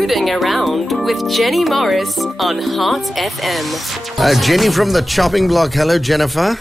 Rooting around with Jenny Morris on Heart FM. Uh, Jenny from the chopping block. Hello, Jennifer.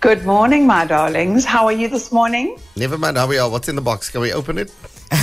Good morning, my darlings. How are you this morning? Never mind how we are. What's in the box? Can we open it?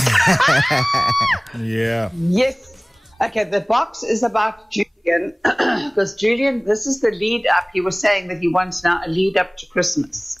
Yeah. Yes. Okay, the box is about Julian because Julian, this is the lead up. He was saying that he wants now a lead up to Christmas.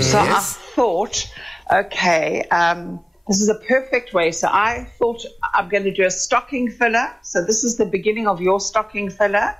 So I thought, okay, um, this is a perfect way. So I thought I'm going to do a stocking filler. So this is the beginning of your stocking filler,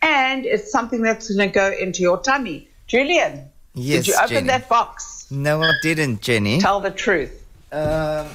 and it's something that's going to go into your tummy. Julian, Yes, did you open Jenny. that box? No, I didn't, Jenny. Tell the truth. Um,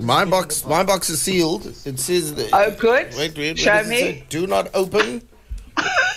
My getting box, my box is sealed. It says. that- Oh, good. Wait, wait. Show what does it me. say? Do not open.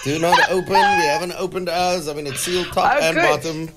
Do not open. We haven't opened ours. I mean, it's sealed top Oh, and good. bottom.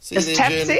See Is there, Tapsy? Jen?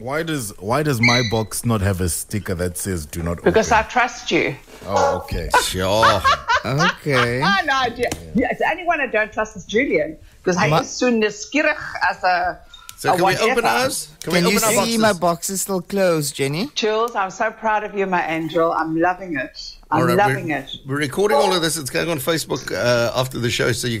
Why does why does my box not have a sticker that says "Do not open Because I trust you. oh, okay. Sure. Okay. Ah, no, idea. Yeah, it's the only one I don't trust is Julian. Because he Ma- is so nuuskierig as a. So a can we open ours? Can, Can we you open our see boxes? my box is still closed, Jenny? Jules, I'm so proud of you, my angel. I'm loving it. I'm All right, loving we're, it. We're recording all of this. It's going on Facebook uh, after the show, so you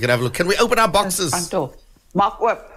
can have a look. Can we open our boxes? Front door. Mark Whip.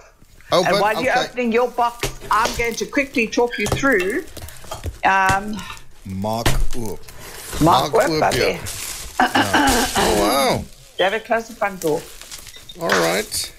Open. and while you're okay. opening your box, I'm going to quickly talk you through. Um, Mark up. Mark, Mark Whip, Whip, baby. yeah. Oh David, close the front door. wow! All right.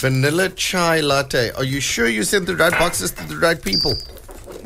Vanilla chai latte. Are you sure you sent the right boxes to the right people?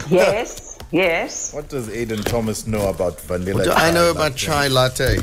Yes, yes. What does Aden Thomas know about vanilla? What do I know chai about latte? chai latte?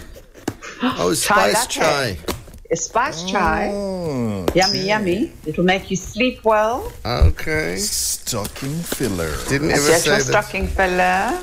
Oh, spice latte. chai. A spice chai. Oh, Yummy, yummy. It'll make you sleep well. Okay. stocking filler. Didn't ever That's say your that. stocking filler.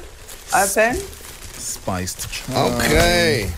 Open. Spiced chai. Okay.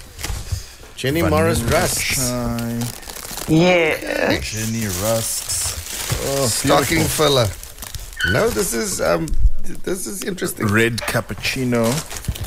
Jenny Morris vanilla Rusts. Chai. Yeah. Jenny rusks. Oh, Stocking beautiful. filler. No, this is um, th- this is interesting. Red cappuccino.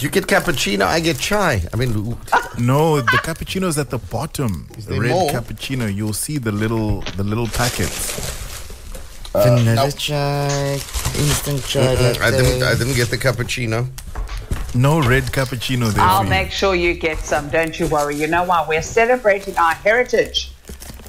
You get cappuccino, I get chai. I mean, No, the cappuccino's at the bottom. Is The there red more? cappuccino. You'll see the little the little packets. Uh, Vanilla chai, instant chai latte. I didn't I didn't get the cappuccino. No red cappuccino there I'll for you. make sure you get some. Don't you worry. You know why? We're celebrating our heritage.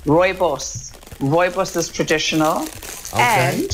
Rooibos. Rooibos is traditional. And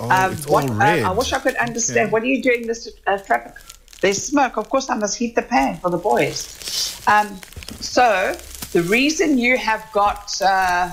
Oh, um, it's what, all uh. I wish I could understand. What are you doing, Mr. Uh, Traffic? There's smoke. Of course, I must heat the pan for the boys. Um, so, the reason you have got uh,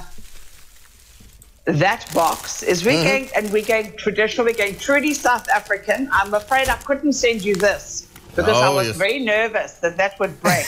that box is we're Mm-hmm. going, and we're going traditional, we're going truly South African. I'm afraid I couldn't send you this because I Oh, was yes. very nervous that that would break.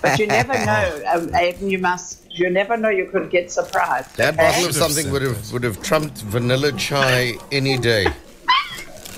but you never know, um, Aden, you must, you never know, you could get surprised. That okay? bottle of something would have would have trumped vanilla chai any day.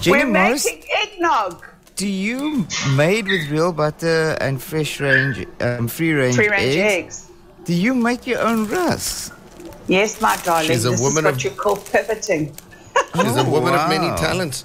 Jenny We're Morris, making eggnog. do you made with real butter and fresh range, um, free range, Free range eggs? eggs. Do you make your own rusks? Yes, my darling. She's a this woman is what of- you call pivoting. She's a Oh, woman of many talents.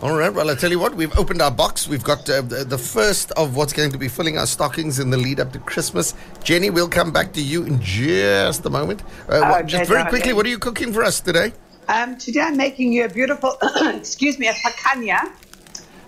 All right, well, I tell you what, we've opened our box. We've got uh, the, the first of what's going to be filling our stockings in the lead up to Christmas. Jenny, we'll come back to you in just a moment. Uh, Okay, just very quickly, what are you cooking for us today? Um, today I'm making you a beautiful, excuse me, a picanha.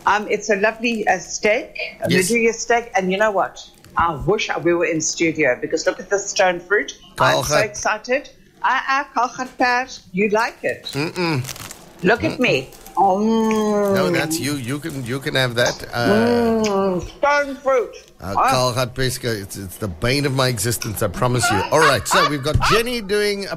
Um, it's a lovely uh, steak. I'm Yes. going to do your steak, and you know what? I wish we were in studio because look at this stone fruit. I'm so excited. Ah, uh, uh, you like it? Mm-mm. Look at me. Oh, No, that's you. You can you can have that. Uh, mm, stone fruit. uh, Ah. Carl Hartpeska, it's, it's the bane of my existence, I promise you. All right, so we've got Jenny doing a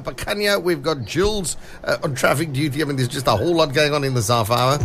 picanha. We've got Jules uh, on traffic duty. I mean, there's just a whole lot going on in this half hour.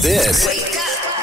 This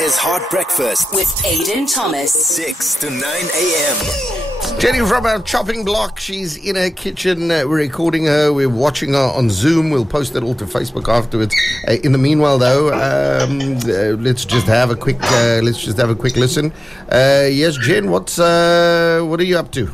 is Heart Breakfast, With Aden Thomas. 6 to 9 a.m. Jenny from our chopping block. She's in her kitchen. Uh, we're recording her. We're watching her on Zoom. We'll post it all to Facebook afterwards. Uh, in the meanwhile, though, um, uh, let's just have a quick. Uh, let's just have a quick listen. Uh, yes, Jen. What's uh, what are you up to?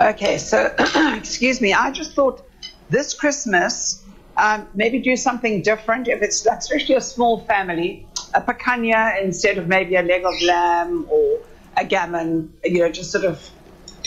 Okay, so excuse me. I just thought this Christmas, um, maybe do something different. If it's especially a small family, a picanha instead of maybe a leg of lamb or a gammon. You know, just sort of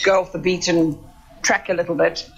go off the beaten track a little bit,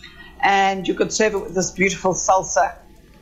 and you could serve it with this beautiful salsa.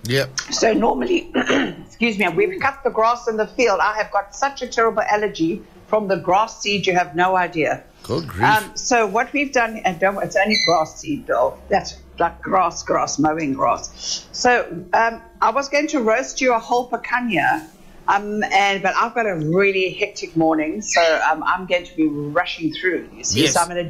Yep. So normally, excuse me, we've cut the grass in the field. I have got such a terrible allergy from the grass seed, you have no idea. Good grief. Um, so what we've done, and don't, it's only grass seed, though. That's like grass, grass, mowing grass. So um, I was going to roast you a whole picanha, um, and but I've got a really hectic morning, so um, I'm going to be rushing through. You see, Yes. so I'm going to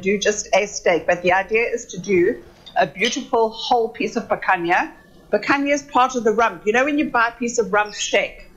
do just a steak. But the idea is to do a beautiful whole piece of picanha. Picanha is part of the rump. You know when you buy a piece of rump steak.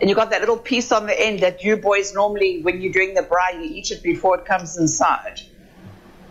And you got that little piece on the end that you boys normally, when you're doing the braai, you eat it before it comes inside.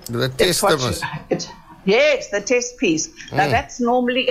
the testimus. yes, the test piece. Now that's normally.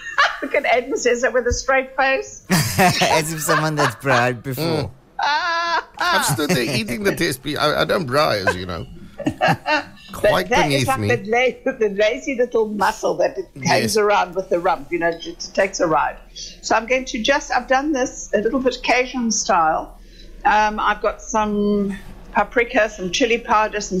Look at Edmund says it with a straight face. As if someone that's bribed before. I'm stood there eating the test piece. I, I don't braai, as you know. Quite that is beneath like me. the, la- the lazy little muscle that it hangs Yes. around with the rump. You know, it, it takes a ride. So I'm going to just. I've done this a little bit Cajun style. Um, I've got some paprika, some chili powder, some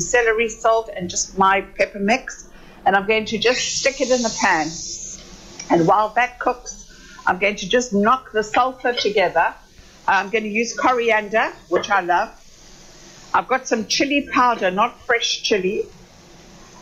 celery salt, and just my pepper mix. And I'm going to just stick it in the pan. And while that cooks, I'm going to just knock the sulfur together. I'm going to use coriander, which I love. I've got some chili powder, not fresh chili.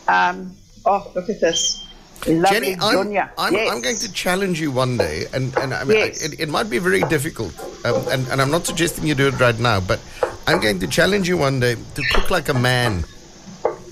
Um, oh, look at this. Lovely Jenny, I'm. I'm, Yes. I'm going to challenge you one day, and, and I mean, Yes. I, it, it might be very difficult, um, and, and I'm not suggesting you do it right now, but I'm going to challenge you one day to cook like a man.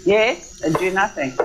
Yes, and do nothing.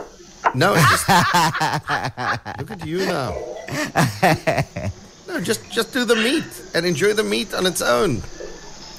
No, just look at you now. No, just just do the meat and enjoy the meat on its own.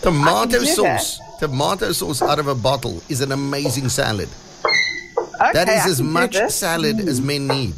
Tomato sauce, tomato sauce out of a bottle is an amazing salad. Okay, That is I as much salad as mm. men need.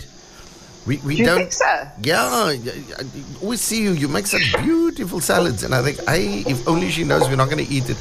We, we Do you don't. think so? Yeah, always see you. You make such beautiful salads, and I think, I if only she knows we're not going to eat it.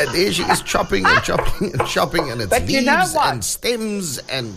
And there she is chopping and chopping and chopping, and it's But you leaves know what? and stems and.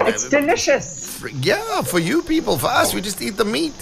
It's delicious. fr- yeah, for you people, for us, we just eat the meat.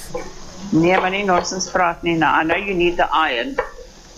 Nee, maar nie nonsens praat nie. Now, I know you need the iron.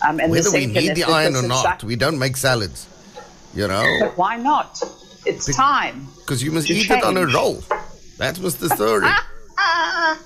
Um, and Whether the we need the iron or not, we don't make salads. You know, But why not? It's time. because you must eat it on a roll. That was the story.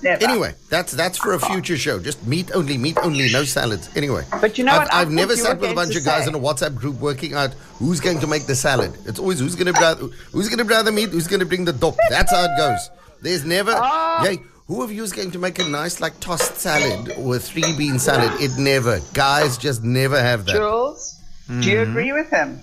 Never. Anyway, that's that's for a future show. Just meat only, meat only, no salads. Anyway, But you know I've, what? I I've never sat with a bunch of guys say. in a WhatsApp group working out who's going to make the salad. It's always who's going to bring who's going to bring the meat, who's going to bring the dop. That's how it goes. There's never, Ah. yay. Who of you is going to make a nice like tossed salad or a three bean salad? It never. Guys just never have that. Jules, do you agree with him?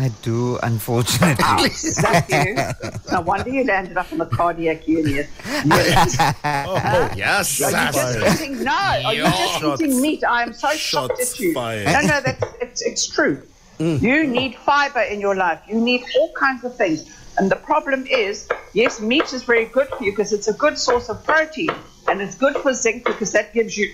I do, unfortunately. Is that you? no wonder you landed up in the cardiac unit. Yes. Oh, oh, Yes. Are you just eating? No, are you just Shots- eating meat? I am so shocked shots at you. fired. No, no, that's it's, it's true. Mm. You need fiber in your life. You need all kinds of things. And the problem is, yes, meat is very good for you because it's a good source of protein, and it's good for zinc because that gives you.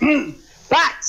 but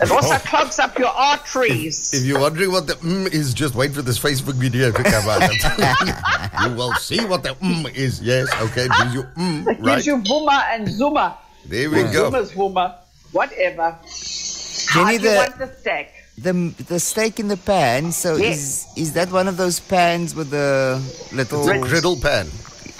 it also clogs up your arteries. If you're wondering what the mm is, just wait for this Facebook video to come out. you will see what the mm is. Yes, okay, it gives you mm, It right? gives you Vuma and Zuma. There we go. Zuma's Vuma. Whatever. Jenny, How do you the- want the steak? The the steak in the pan. So Yes. is is that one of those pans with the little? It's a griddle pan.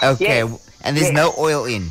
Okay, Yes. and there's Yes. no oil in.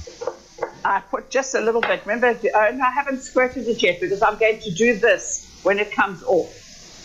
I put just a little bit. Remember, uh, no, I haven't squirted it yet because I'm going to do this when it comes off.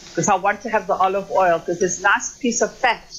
Because I want to have the olive oil because there's a nice piece of fat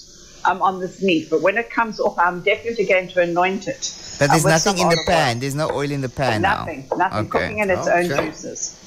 um, on this meat. But when it comes off, I'm definitely going to anoint it. But uh, there's nothing in the olive oil. pan. There's no oil in the pan now. Nothing, nothing. Okay. Cooking in its own juices.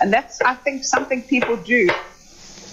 And that's, I think, something people do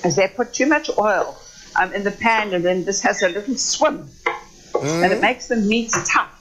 is they put too much oil um, in the pan and then this has a little swim and it makes the meat tough.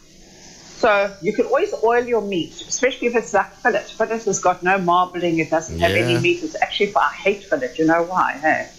So you can always oil your meat, especially if it's like fillet. Fillet has got no marbling, it doesn't have any meat. It's actually, I hate fillet. You know why? Hey?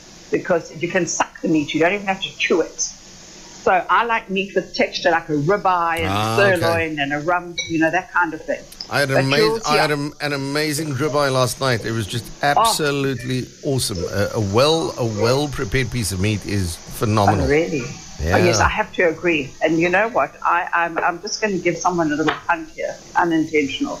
Because you can suck the meat, you don't even have to chew it. So I like meat with texture, like a ribeye and Ah, okay. sirloin and a rump, you know, that kind of thing. I had, But ama- Jules, I had a, an amazing ribeye last night. It was just absolutely awesome. A, a well a well prepared piece of meat is phenomenal. Oh, really? Yeah. Oh, yes, I have to agree. And you know what? I, I'm, I'm just going to give someone a little punt here, unintentional.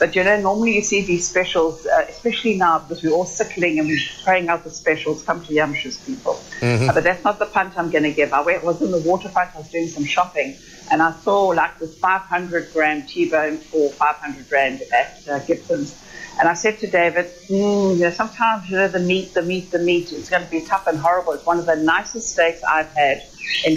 But you know, normally you see these specials, uh, especially now because we're all sickling and we're throwing out the specials. Come to Yamshus, people. Uh, but that's not the punt I'm going to give. I was in the waterfront. I was doing some shopping, and I saw like this 500 gram T-bone for 500 rand at uh, Gibson's. And I said to David, mm, you know, sometimes you know the meat, the meat, the meat. It's going to be tough and horrible. It's one of the nicest steaks I've had in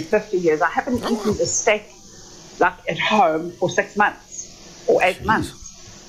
50 years. I haven't eaten a steak like at home for six months or eight months.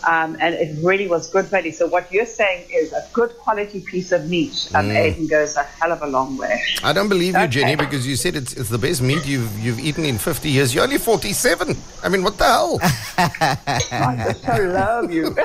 Um, and it really was good value. So what you're saying is a good quality piece of meat. Um, Aden goes a hell of a long way. I don't believe you, Okay. Jenny, because you said it's, it's the best meat you've you've eaten in 50 years. You're only 47. I mean, what the hell? I just so love you.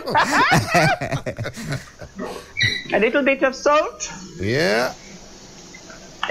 a little bit of salt yeah.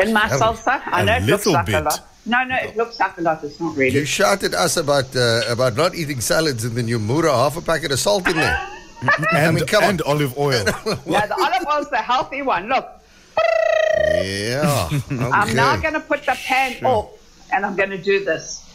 In my salsa. I a know it looks little like a lot. No, no, it looks like a lot. It's not really. You shouted us about uh, about not eating salads, and then you moor half a packet of salt in there. And, mean, come on. and olive oil. Yeah, the olive oil's the healthy one. Look, Yeah. Okay. I'm now going to put the pan off and I'm going to do this.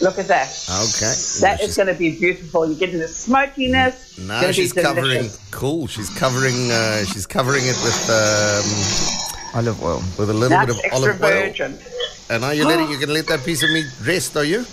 Look at that. Okay. That is going to be beautiful. You're getting the smokiness. Now she's covering. Cool. She's covering. Uh, she's covering it with um, Olive oil. with a little That's bit of extra olive oil. And are you're letting. You're gonna let that piece of meat rest, are you?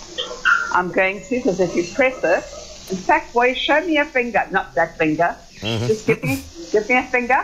I'm going to because if you press it, in fact, boy, show me a finger, not that finger. Mm-hmm. Just give me, give me a finger.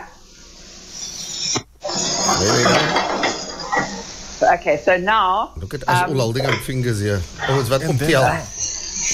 There we go. Okay, so now, Look at us Um, all holding our fingers here. Oh, it's wat And then-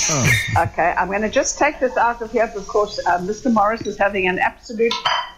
okay, I'm going to just take this out of here because uh, Mr. Morris is having an absolute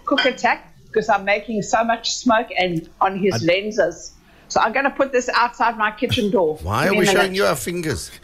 cook attack because I'm making so much smoke and on his lenses. So I'm going to put this outside my kitchen door. Why Give are we showing you our fingers?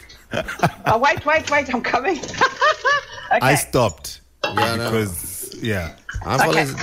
Oh, wait, wait, wait, I'm coming. okay. I stopped. Yeah, no. Because, yeah. I'm Okay. always,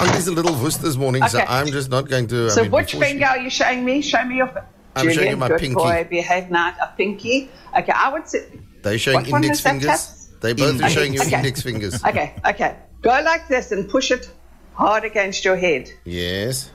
Auntie's a little wuss this morning, so I'm just not going to. I So mean, which before she- finger are you showing me? Show me your. fi- I'm showing Julian, you my good pinky. boy, behave nice. A pinky. Okay, I would say. They're showing What index fingers. They both are showing you okay. index fingers. Okay, okay. Go like this and push it hard against your head. Yes.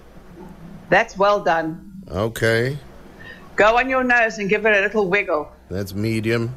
That's well done. Okay. Go on your nose and give it a little wiggle. That's medium.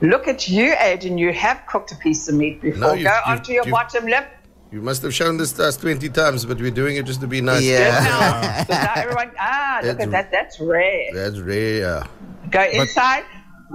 Look at you, Aden. You have cooked a piece of meat before. No, you've- Go you've- onto your bottom lip. You must have shown this to us 20 times, but we're doing it just to be nice. Yeah. Now. So everyone, ah, look That's- at that. That's rare. That's rare. Go inside.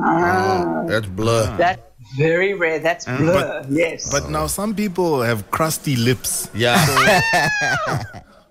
Ah, That's blur. that's very rare. That's blur. yes. But now some people have crusty lips. Yeah.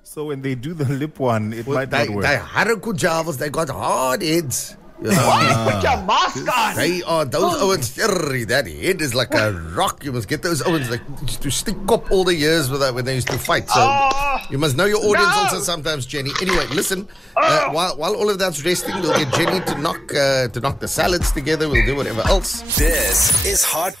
So when they do the lip one, it Well, might they, not work. they Haraku Javas, they got hard heads. You know? Why put your mask on? They are those Owens. Err, That head is like a rock. You must get those Owens like to stick up all the years with that when they used to fight. So Oh, you must know your audience no. also sometimes, Jenny. Anyway, listen. Uh, while while all of that's resting, we'll get Jenny to knock uh, to knock the salads together. We'll do whatever else. This is Heart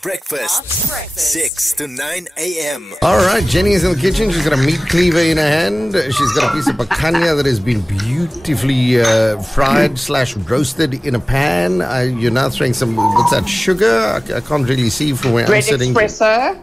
Breakfast. Heart Breakfast. 6 to 9 a.m. All right, Jenny is in the kitchen. She's got a meat cleaver in her hand. She's got a piece of picanha that has been beautifully uh, fried slash roasted in a pan. Uh, you're now throwing some what's that? Sugar? I, I can't really see from where I'm Red sitting. espresso,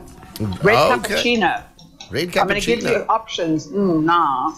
red Okay. cappuccino. Red cappuccino. I'm going to give you options. Mm, nah.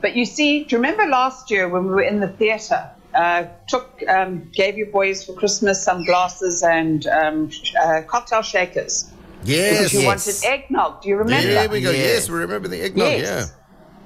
But you see, do you remember last year when we were in the theatre? Uh, took um, gave you boys for Christmas some glasses and um, uh, cocktail shakers Yes. because you Yes. wanted eggnog. Do you remember? There we go. Yes, Yes. we remember the eggnog. Yes.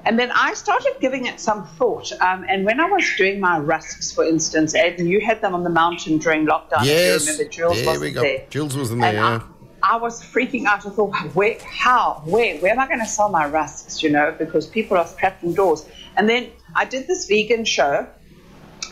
And then I started giving it some thought. Um, and when I was doing my rusks, for instance, Ed, and you had them on the mountain during lockdown. Yes. Remember Jules there wasn't we go. there. Jules was in there. Yeah. I, I was freaking out. I thought, where, how, where, where am I going to sell my rusks? You know, because people are trapped indoors. And then I did this vegan show,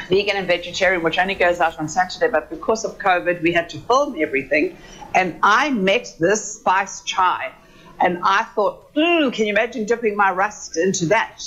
vegan and vegetarian, which only goes out on Saturday. But because of COVID, we had to film everything. And I met this spice chai, and I thought, mm, can you imagine dipping my rust into that?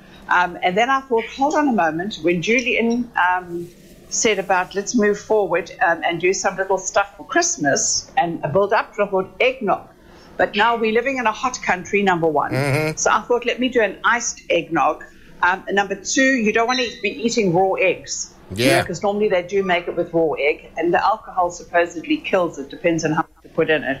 Um, and then I thought, hold on a moment. When Julian um, said about let's move forward um, and do some little stuff for Christmas and build up, I thought eggnog. But now we're living in a hot country, number one. So I thought, let me do an iced eggnog. Um, number two, you don't want to be eating raw eggs. Yeah. Because normally they do make it with raw egg, and the alcohol supposedly kills it. Depends on how much you put in it.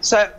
So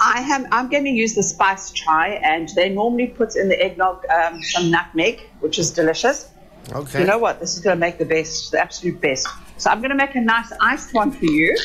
I am I'm going to use the spice chai, and they normally put in the eggnog um, some nutmeg, which is delicious. Okay. You know what? This is going to make the best, the absolute best. So I'm going to make a nice iced one for you.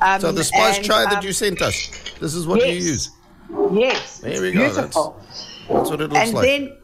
Um, So the spice and, chai that um, you sent us, this is what you use. Yes, There we go, that's- beautiful. That's what it looks and like. And then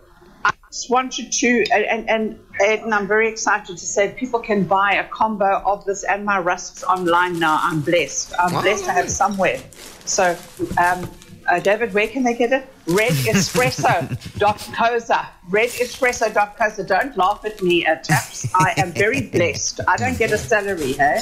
I just wanted to, and, and Ed, and I'm very excited to say people can buy a combo of this and my rusks online now. I'm blessed. I'm Wow. blessed to have somewhere. So, um, uh, David, where can they get it? Redespresso.coza. Redespresso.coza. Don't laugh at me at taps. I am very blessed. I don't get a salary, hey?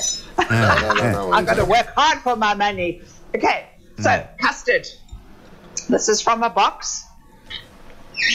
no, no, no, I've got to work hard for my money. Okay, so custard. This is from a box.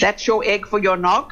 That's your egg for your nog.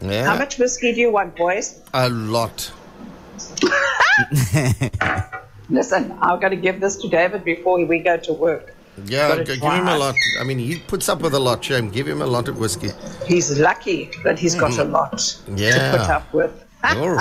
Yeah, How much whiskey do you want, boys? a lot. Listen, I'm going to give this to David before we go to work. Yeah, g- give him a lot. I mean, he puts up with a lot, Shame. Give him a lot of whiskey. He's lucky that he's got a lot Mm. Yeah. to put up with. Oh.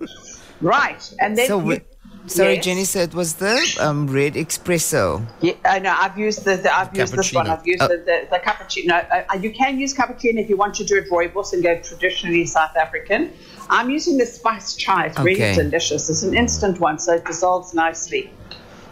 right, and then So, you- we, sorry, Yes? Jenny, so it was the um, red espresso. Yeah, I know. I've used the, the I've used this one. I've used the, the, the cappuccino. Uh, uh, you can use cappuccino if you want to do it rooibos and go traditionally South African. I'm using the spice chai. It's really Okay. delicious. It's an instant one, so it dissolves nicely.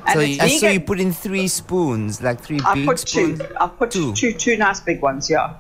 And So, you, uh, so you put in three spoons, like three I big put two. spoons. I put Two. two. two, nice big ones. Yeah,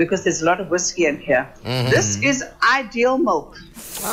because there's a lot of whiskey in here. Mm-hmm. This is ideal milk.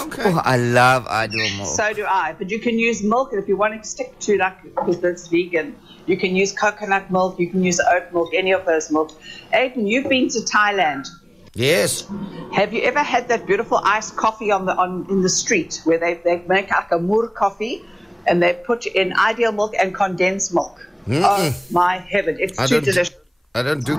Okay. Oh, I love ideal milk. So do I. But you can use milk, and if you want to stick to like because it's vegan, you can use coconut milk. You can use oat milk. Any of those milks. Aden, you've been to Thailand. Yes. Have you ever had that beautiful iced coffee on the on in the street where they, they make like a mur coffee and they put in ideal milk and condensed milk? Oh my heaven, it's I too delicious. I don't do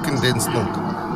condensed milk.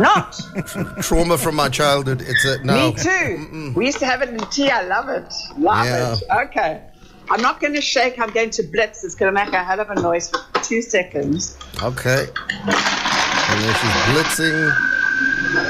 Not Trauma from my childhood. It's a no. me too. We used to have it in tea. I love it. Love Yeah. it. Okay. I'm not going to shake. I'm going to blitz. It's going to make a hell of a noise for two seconds. Okay. And then she's blitzing.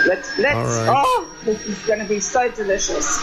Let's right. Oh, this is going to be so delicious.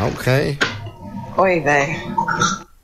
Okay. Oy vey.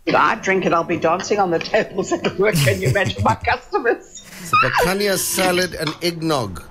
If I drink it, I'll be dancing on the tables at work. Can you imagine my customers? So picanha salad and eggnog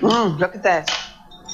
Mm, look at that.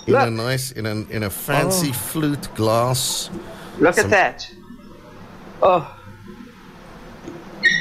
in a nice, in a in a fancy Oh. flute glass. Look at that. Oh,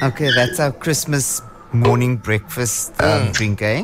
Okay, that's our Christmas morning breakfast um, Mm. drink, eh?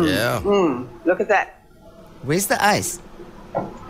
Yeah. look at that. Where's the ice?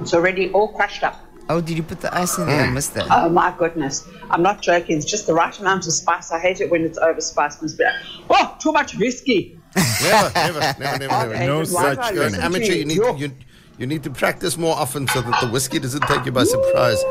It's already all crushed up. Oh, did you put the ice in there? I mm. missed that. Oh my goodness. I'm not joking. It's just the right amount of spice. I hate it when it's overspiced. Must like, oh, too much whiskey. Never, never, never, never, never. Okay, No such thing. An amateur. You need you, you need to practice more often so that the whiskey doesn't take you by surprise.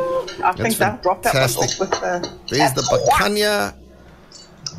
I think That's they'll drop that one off with the. There's the picanha.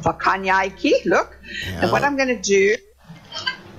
Bakanyaiki. Look. And what I'm going to do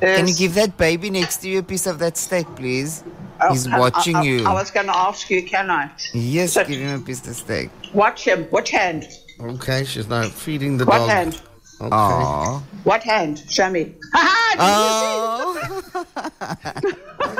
is. Can you give that baby next to you a piece of that steak, please? Oh, He's watching I, you. I was going to ask you, can I? Yes, So- give him a piece of steak. Watch him. Which hand? Okay, she's now feeding the What dog. What hand? Okay. Aww. What hand? Show me. Oh.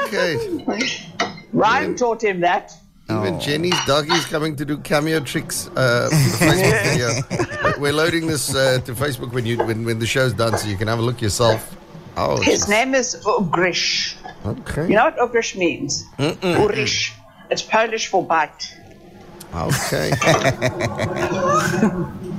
Okay. Ryan taught him that. Even Jenny's doggy's coming to do cameo tricks uh, for the Facebook video. We're loading this uh, to Facebook when you when, when the show's done, so you can have a look yourself. Oh, His she's- name is Ugrish. Okay. You know what Ugrish means? Urish. It's Polish for bite. Okay.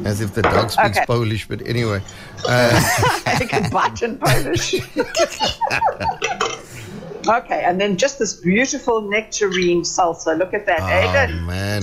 As if the dog speaks Okay. Polish, but anyway. Uh, I can bite in Polish. okay, and then just this beautiful nectarine salsa. Look at that, oh, Aden. man.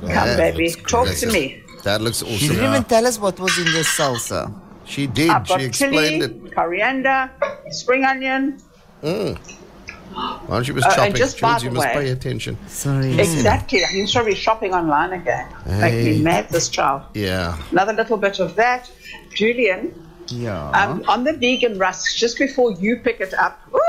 Come, That baby. looks Talk to me. That looks awesome. She didn't even tell us what was in the salsa. She did. I've got She explained chili, it. coriander, spring onion. While she was Uh, and chopping, just by Jules, you the must way- pay attention. Sorry. Exactly. He's probably shopping online again. Make Hey. me mad, this child. Yeah. Another little bit of that. Julian, Yeah. um, on the vegan rusks, just before you pick it up, oh,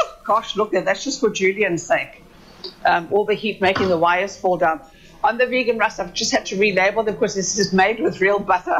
gosh, look there, that's just for Julian's sake. Um, all the heat making the wires fall down. On the vegan rusks, I've just had to relabel them because this is made with real butter.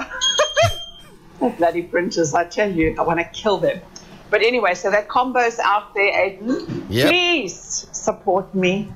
Bloody printers, I tell you, I want to kill them. But anyway, so that combo's out there, Aden. Yep. Please support me.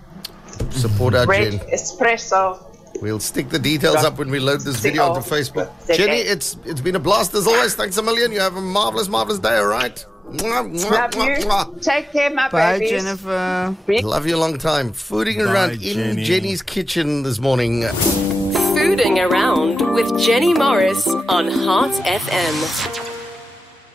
Support our Red Jen. espresso. We'll stick the details up when we load this video onto. Facebook. Jenny, it. it's it's been a blast as always. Thanks a million. You have a marvelous, marvelous day, all right? Mwah, mwah, Love you. Take care, my baby. Bye, babies. Jennifer. Love you a long time. Fooding Bye, around in Jenny's kitchen this morning. Fooding around with Jenny Morris on Heart FM.